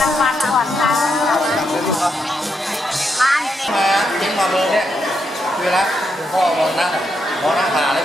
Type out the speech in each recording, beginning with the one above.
รางวัลก่อนค่ะมามาทิ้งมาเบอร์เนี่ยเวลาคุณพ่อมองหน้ามองหน้าหาเลย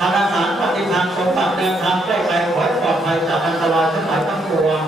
ทางอาหารปฏิพันธ์สมบัติเดินทางใกล้ไกลขอให้ปลอดภัยจากอันตรายทั้งหลายทั้งปวง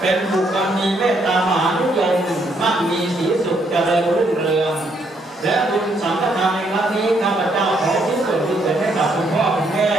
เป็นบุคคลมีเมตตามหานิยมมั่งมีสีสุขเจริญรุ่งเรือง และบุญสังฆทานในครั้งนี้ข้าพเจ้าขอที่ส่วนบุญส่วนให้กับคุณพ่อคุณแม่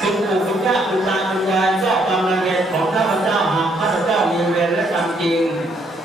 คุณปู่คุณย่าคุณตาคุณยายเจ้ากรรมนายเวรของข้าพเจ้าหากข้าพเจ้ามีเวรและกรรมจริง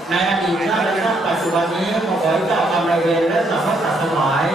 ในอดีตชาติและชาติปัจจุบันนี้ขอขอให้เจ้ากรรมนายเวรและสรรพสัตว์ทั้งหลาย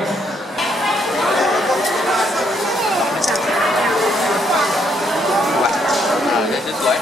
สวย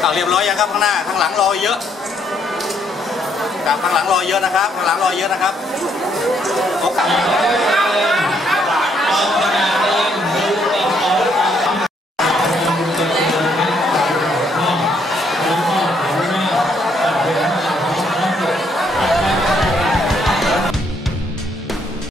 เอาเรียบร้อยยังครับข้างหน้าข้างหลังรอเยอะ ครับข้างหลังรอเยอะนะครับข้างหลังรอเยอะนะครับ